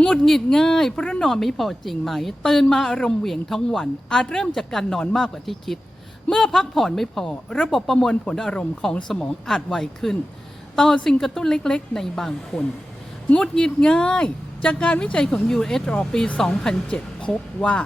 หงุดหงิดง่ายเพราะนอนไม่พอจริงไหมตื่นมาอารมณ์เหวี่ยงทั้งวัน อาจเริ่มจากการนอนมากกว่าที่คิด เมื่อพักผ่อนไม่พอ ระบบประมวลผลอารมณ์ของสมองอาจไวขึ้น ต่อสิ่งกระตุ้นเล็กๆ ในบางคนหงุดหงิดง่าย จากการวิจัยของ US ปี 2007 พบว่า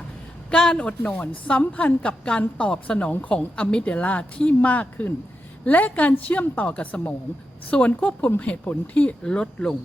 การอดนอนสัมพันธ์กับการตอบสนองของอะมิเดลาที่มากขึ้น และการเชื่อมต่อกับสมอง ส่วนควบคุมเหตุผลที่ลดลง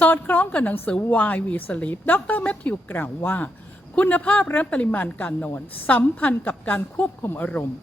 สอดคล้องกับหนังสือ Why We Sleep ดรแมทธิวกล่าวว่า คุณภาพและปริมาณการนอน สัมพันธ์กับการควบคุมอารมณ์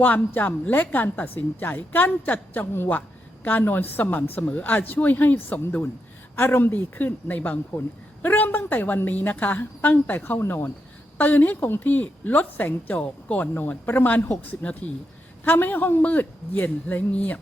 ความจำและการตัดสินใจ การจัดจังหวะ การนอนสม่ำเสมออาจช่วยให้สมดุล อารมณ์ดีขึ้นในบางคน เริ่มตั้งแต่วันนี้นะคะ ตั้งแต่เข้านอนตื่นให้คงที่ลดแสงจอก่อนนอนประมาณ 60 นาทีทำให้ห้องมืดเย็นและเงียบ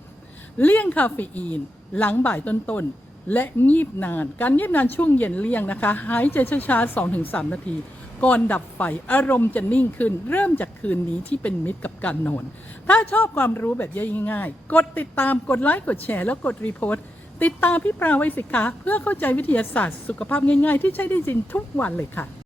เลี่ยงคาเฟอีน หลังบ่ายต้นๆ และงีบนาน การงีบนานช่วงเย็นเลี่ยงนะคะ หายใจช้าๆ 2-3 นาที ก่อนดับไฟ อารมณ์จะนิ่งขึ้น เริ่มจากคืนนี้ที่เป็นมิตรกับการนอน ถ้าชอบความรู้แบบง่ายๆ กดติดตาม กดไลค์ กดแชร์ แล้วกดรีโพสต์ติดตามพี่ปราไว้สิคะ เพื่อเข้าใจวิทยาศาสตร์สุขภาพง่ายๆ ที่ใช้ได้จริงทุกวันเลยค่ะ